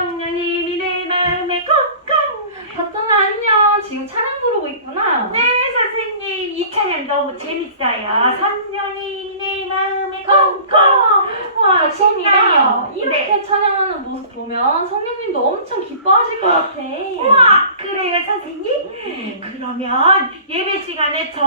성령님이 내 마음에 콩콩. 바통아 안녕. 지금 찬양 부르고 있구나. 네, 선생님. 이 찬양 너무 재밌어요. 성령님이 내 마음에 콩콩. 와, 신나요. 이렇게 네. 찬양하는 모습 보면 성령님도 엄청 기뻐하실 것 같아. 우와, 그래요, 선생님? 음. 그러면 예배 시간에 저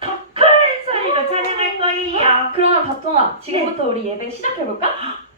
더 큰 소리로 찬양할 거예요. 그러면 바통아, 지금부터 네. 우리 예배 시작해볼까?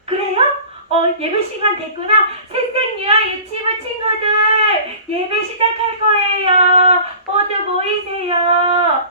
그래요? 어, 예배 시간 됐구나. 새생유아 유치부 친구들, 예배 시작할 거예요. 모두 모이세요.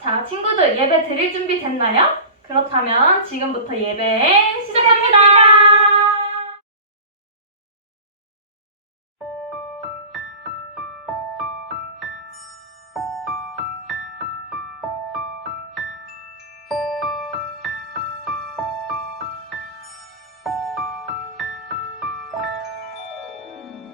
자, 친구들 예배 드릴 준비 됐나요? 그렇다면 지금부터 예배 시작합니다. 나는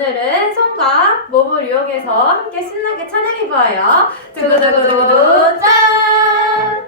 오늘은 손과 몸을 이용해서 함께 신나게 찬양해봐요. 두구두구두구 짠!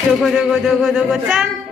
두구두구두구두구 짠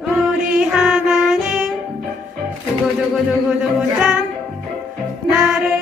우리 하나님 두구두구두구두구 짠 나를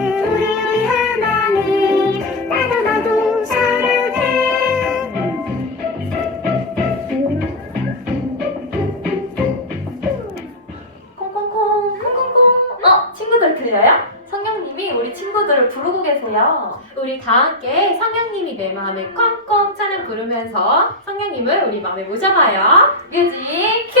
들 들려요? 성령님이 우리 친구들을 부르고 계세요. 우리 다 함께 성령님이 내 마음에 콩콩 찬양 부르면서 성령님을 우리 마음에 모셔봐요. 뮤직 큐!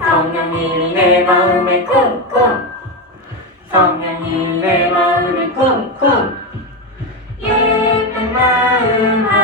성령님이 내 마음에 쿵쿵 성령님이 내 마음에 쿵쿵 예쁜 마음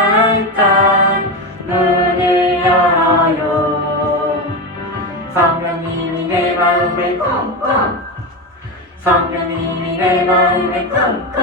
마음에 쿵쿵 성령님이 내 마음에 쿵쿵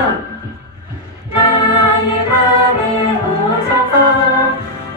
나의 맘에 오셔서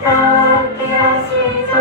함께 하시죠.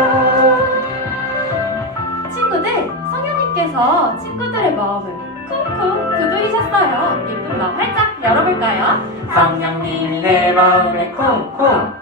친구들, 성령님께서 친구들의 마음을 쿵쿵 두드리셨어요. 예쁜 마음 활짝 열어볼까요? 성령님이 내 마음에 쿵쿵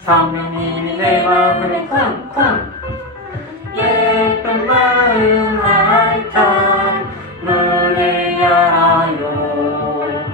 성령님이 내 마음에 쿵쿵 예쁜 마음 활짝 문을 열어요.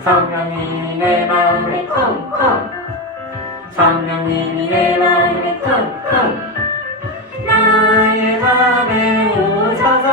성령님이 내 마음에 쿵쿵 성령님이 내 마음에 쿵쿵 나의 맘에 오셔서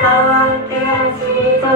함께 하시죠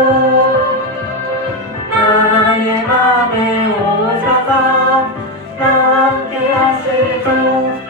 나의 맘에 오셔서 함께 하시죠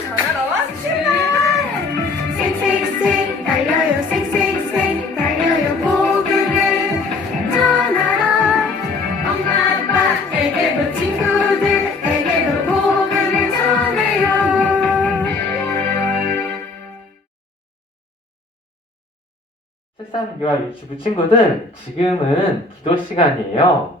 세상교와 유치부 친구들, 지금은 기도 시간이에요.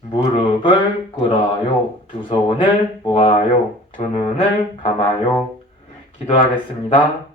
무릎을 꿇어요. 두 손을 모아요. 두 눈을 감아요. 기도하겠습니다.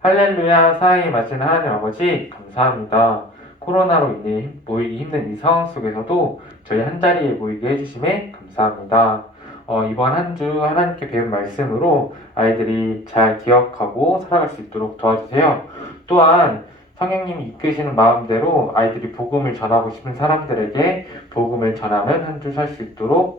할렐루야, 사랑이 마신 하나님 아버지, 감사합니다. 코로나로 인해 힘- 모이기 힘든 이 상황 속에서도 저희 한자리에 모이게 해주심에 감사합니다. 어, 이번 한 주 하나님께 배운 말씀으로 아이들이 잘 기억하고 살아갈 수 있도록 도와주세요. 또한 성령님이 이끄시는 마음대로 아이들이 복음을 전하고 싶은 사람들에게 복음을 전하는 한주살수 있도록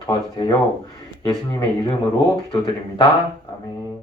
도와주세요. 예수님의 이름으로 기도드립니다. 아멘.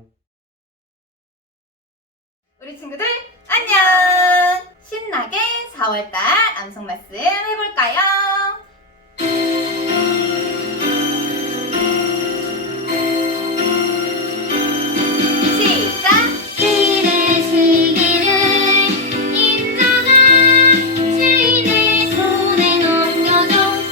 우리 친구들 안녕! 신나게 4월달 암송 말씀 해볼까요?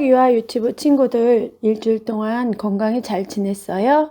유아 유치부 친구들 일주일 동안 건강히 잘 지냈어요?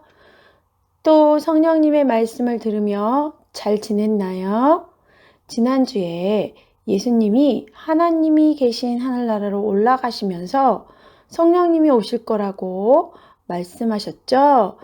또 성령님의 말씀을 들으며 잘 지냈나요? 지난주에 예수님이 하나님이 계신 하늘나라로 올라가시면서 성령님이 오실 거라고 말씀하셨죠?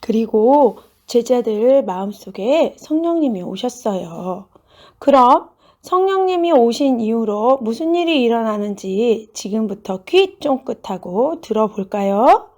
그리고 제자들 마음속에 성령님이 오셨어요. 그럼 성령님이 오신 이후로 무슨 일이 일어나는지 지금부터 귀 쫑긋하고 들어볼까요?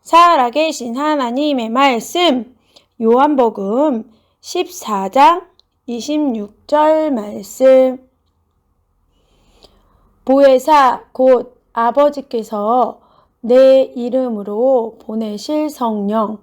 살아계신 하나님의 말씀 요한복음 14장 26절 말씀 보혜사 곧 아버지께서 내 이름으로 보내실 성령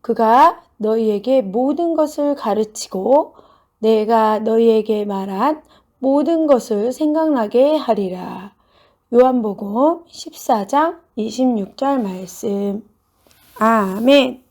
그가 너희에게 모든 것을 가르치고 내가 너희에게 말한 모든 것을 생각나게 하리라. 요한복음 14장 26절 말씀. 아멘.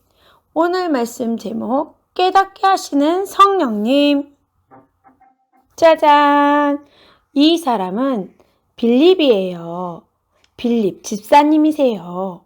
오늘 말씀 제목 깨닫게 하시는 성령님. 짜잔. 이 사람은 빌립이에요. 빌립 집사님이세요.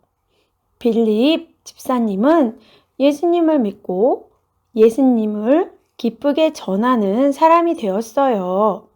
빌립 집사님은 예수님을 믿고 예수님을 기쁘게 전하는 사람이 되었어요.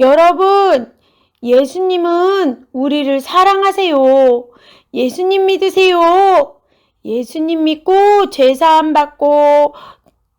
여러분, 예수님은 우리를 사랑하세요. 예수님 믿으세요. 예수님 믿고 죄사함 받고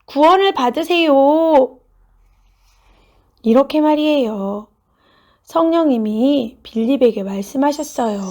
구원을 받으세요. 이렇게 말이에요. 성령님이 빌립에게 말씀하셨어요.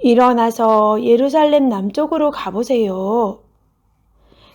일어나서 예루살렘 남쪽으로 가보세요.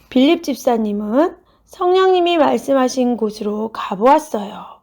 빌립 집사님은 성령님이 말씀하신 곳으로 가보았어요.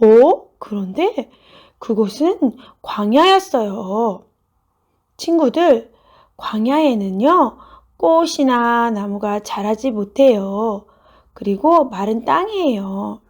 오, 그런데 그곳은 광야였어요. 친구들, 광야에는요, 꽃이나 나무가 자라지 못해요. 그리고 마른 땅이에요.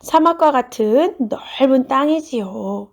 사막과 같은 넓은 땅이지요.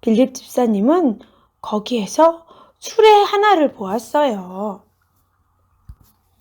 빌립 집사님은 거기에서 수레 하나를 보았어요.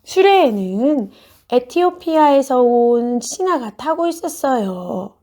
수레에는 에티오피아에서 온 신하가 타고 있었어요.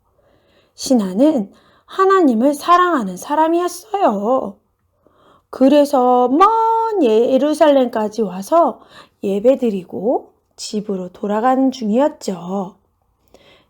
신하는 하나님을 사랑하는 사람이었어요. 그래서 먼 예루살렘까지 와서 예배드리고 집으로 돌아가는 중이었죠.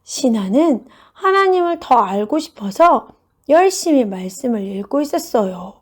신하는 하나님을 더 알고 싶어서 열심히 말씀을 읽고 있었어요.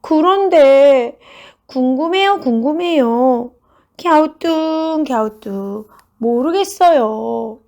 그런데 궁금해요, 궁금해요. 갸우뚱, 갸우뚱. 모르겠어요.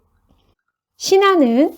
신하는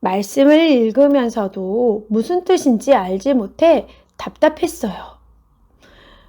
말씀을 읽으면서도 무슨 뜻인지 알지 못해 답답했어요.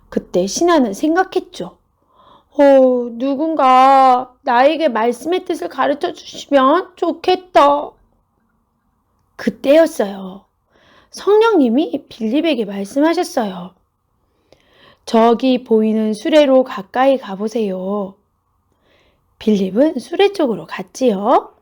그때 신하는 생각했죠. 어, 누군가 나에게 말씀의 뜻을 가르쳐 주시면 좋겠다. 그때였어요. 성령님이 빌립에게 말씀하셨어요. 저기 보이는 수레로 가까이 가보세요. 빌립은 수레 쪽으로 갔지요.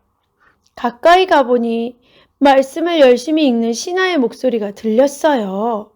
가까이 가보니 말씀을 열심히 읽는 신하의 목소리가 들렸어요.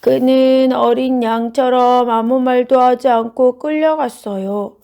그는 어린 양처럼 아무 말도 하지 않고 끌려갔어요.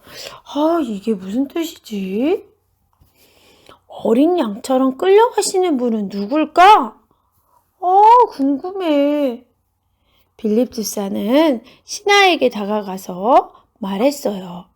아, 이게 무슨 뜻이지? 어린 양처럼 끌려가시는 분은 누굴까? 아, 궁금해. 빌립 집사는 신하에게 다가가서 말했어요.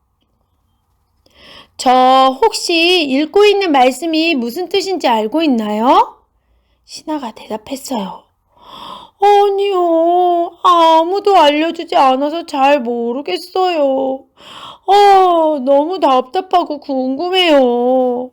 저 혹시 읽고 있는 말씀이 무슨 뜻인지 알고 있나요? 신하가 대답했어요. 아니요, 아무도 알려주지 않아서 잘 모르겠어요. 아, 너무 답답하고 궁금해요.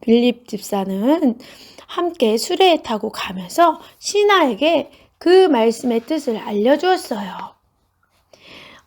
빌립 집사는 함께 수레에 타고 가면서 신하에게 그 말씀의 뜻을 알려주었어요.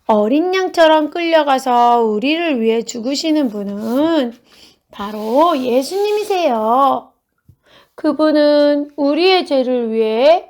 어린 양처럼 끌려가서 우리를 위해 죽으시는 분은 바로 예수님이세요. 그분은 우리의 죄를 위해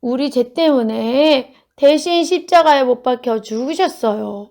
우리 죄 때문에 대신 십자가에 못 박혀 죽으셨어요.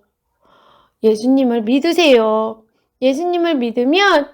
예수님을 믿으세요. 예수님을 믿으면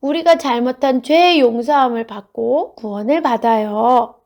우리가 잘못한 죄의 용서함을 받고 구원을 받아요.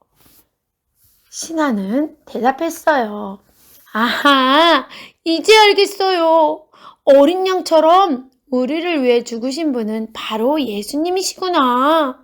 신하는 대답했어요. 아하, 이제 알겠어요. 어린 양처럼 우리를 위해 죽으신 분은 바로 예수님이시구나.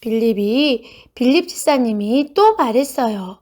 빌립이, 빌립 집사님이 또 말했어요.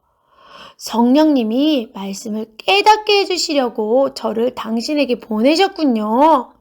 성령님이 말씀을 깨닫게 해주시려고 저를 당신에게 보내셨군요.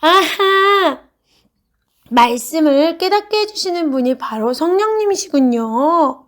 아하! 말씀을 깨닫게 해주시는 분이 바로 성령님이시군요.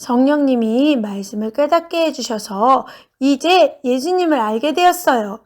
성령님이 말씀을 깨닫게 해주셔서 이제 예수님을 알게 되었어요.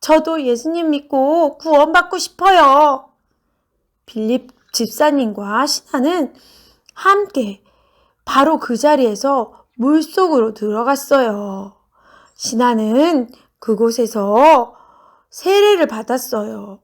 저도 예수님 믿고 구원받고 싶어요. 빌립 집사님과 신하는 함께 바로 그 자리에서 물 속으로 들어갔어요. 신하는 그곳에서 세례를 받았어요.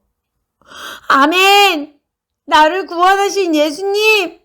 아멘! 나를 구원하신 예수님!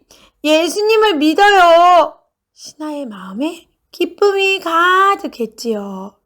예수님을 믿어요! 신하의 마음에 기쁨이 가득했지요.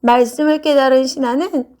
말씀을 깨달은 신하는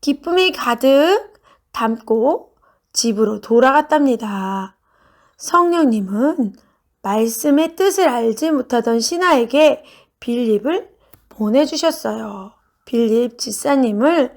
기쁨이 가득 담고 집으로 돌아갔답니다. 성령님은 말씀의 뜻을 알지 못하던 신하에게 빌립을 보내주셨어요. 빌립 집사님을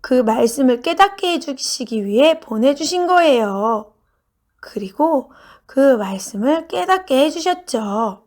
그 말씀을 깨닫게 해주시기 위해 보내주신 거예요. 그리고 그 말씀을 깨닫게 해주셨죠.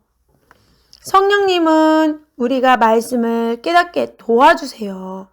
성령님은 우리가 말씀을 깨닫게 도와주세요.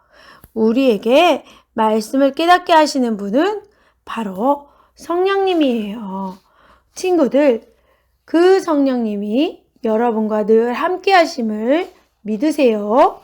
우리에게 말씀을 깨닫게 하시는 분은 바로 성령님이에요. 친구들, 그 성령님이 여러분과 늘 함께 하심을 믿으세요.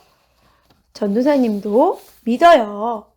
전도사님도 믿어요.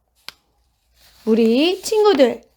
우리 친구들,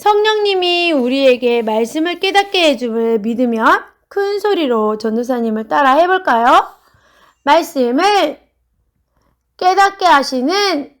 성령님이 우리에게 말씀을 깨닫게 해줌을 믿으면 큰 소리로 전도사님을 따라 해볼까요? 말씀을 깨닫게 하시는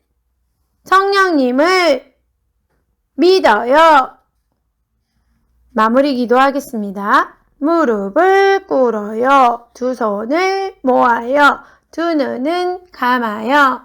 성령님을 믿어요. 마무리 기도하겠습니다. 무릎을 꿇어요. 두 손을 모아요. 두 눈은 감아요.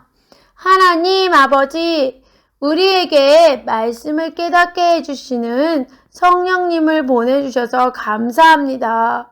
하나님 아버지, 우리에게 말씀을 깨닫게 해주시는 성령님을 보내주셔서 감사합니다.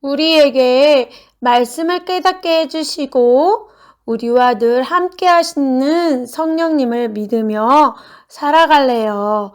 우리에게 말씀을 깨닫게 해주시고, 우리와 늘 함께 하시는 성령님을 믿으며 살아갈래요.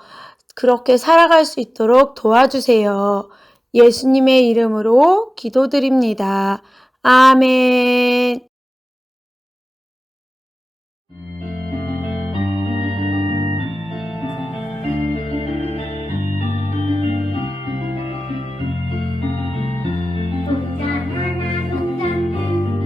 그렇게 살아갈 수 있도록 도와주세요. 예수님의 이름으로 기도드립니다. 아멘.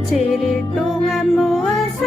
7일 동안 모아서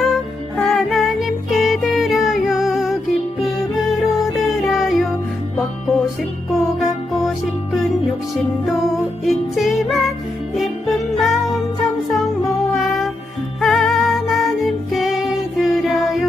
하나님께 드려요. 기쁨으로 드려요. 먹고 싶고 갖고 싶은 욕심도 있지만 예쁜 마음 정성 모아 하나님께 드려요.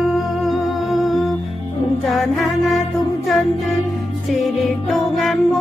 동전 하나 동전들 7일 동안 모아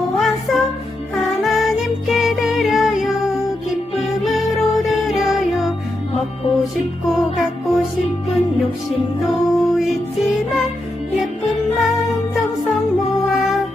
먹고 싶고 갖고 싶은 욕심도 있지만 예쁜 마음 정성 모아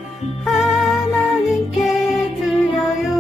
하나님께 드려요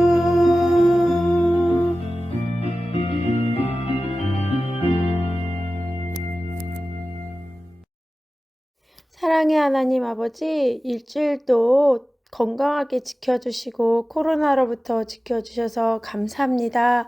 사랑의 하나님 아버지, 일주일도 건강하게 지켜주시고 코로나로부터 지켜주셔서 감사합니다.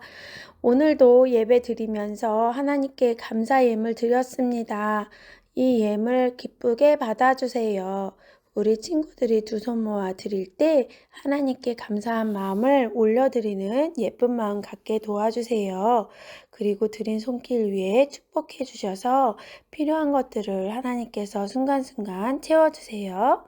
오늘도 예배 드리면서 하나님께 감사 예물 드렸습니다. 이 예물 기쁘게 받아주세요. 우리 친구들이 두 손 모아 드릴 때 하나님께 감사한 마음을 올려드리는 예쁜 마음 갖게 도와주세요. 그리고 드린 손길 위에 축복해 주셔서 필요한 것들을 하나님께서 순간순간 채워주세요.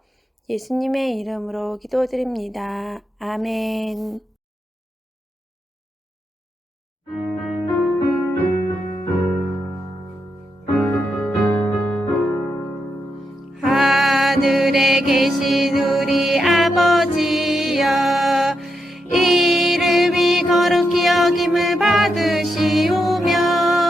예수님의 이름으로 기도드립니다. 아멘. 하늘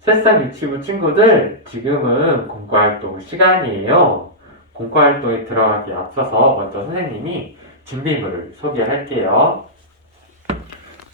새싹 유치부 친구들, 지금은 공과활동 시간이에요. 공과활동에 들어가기 앞서서 먼저 선생님이 준비물을 소개할게요.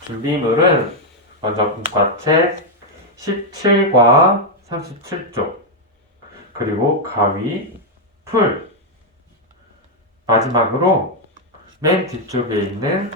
준비물은 먼저 공과책 17과 37쪽, 그리고 가위, 풀, 마지막으로 맨 뒤쪽에 있는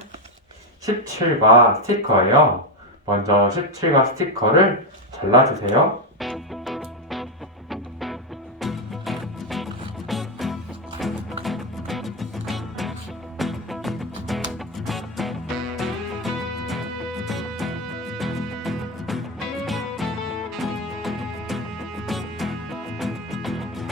17과 스티커예요. 먼저 17과 스티커를 잘라주세요.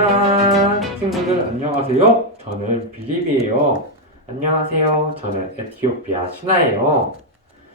짠! 친구들 안녕하세요. 저는 비립이에요. 안녕하세요. 저는 에티오피아 신화예요.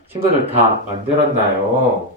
친구들 다 만들었나요?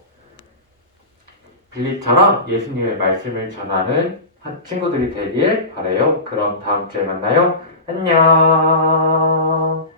빌립처럼 예수님의 말씀을 전하는 한- 친구들이 되길 바래요. 그럼 다음 주에 만나요. 안녕.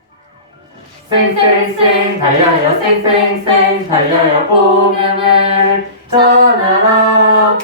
쌩쌩쌩 달려요 쌩쌩쌩 달려요 복음을 전하러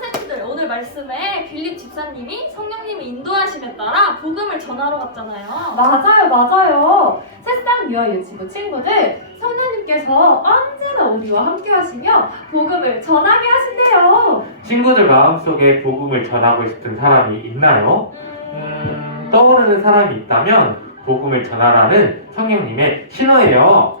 말씀에 빌립 집사님이 성령님이 인도하심에 따라 복음을 전하러 갔잖아요. 맞아요, 맞아요. 새싹 유아 유치부 친구들, 성령님께서 언제나 우리와 함께 하시며 복음을 전하게 하신대요. 친구들 마음속에 복음을 전하고 싶은 사람이 있나요? 음, 떠오르는 사람이 있다면 복음을 전하라는 성령님의 신호예요.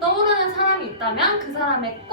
떠오르는 사람이 있다면 그 사람의 꼭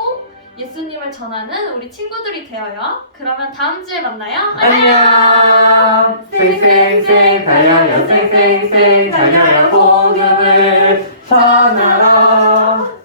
예수님을 전하는 우리 친구들이 되어요. 그러면 다음 주에 만나요. 안녕. 쌩쌩쌩 달려요 쌩쌩쌩 달려요 복음을 전하러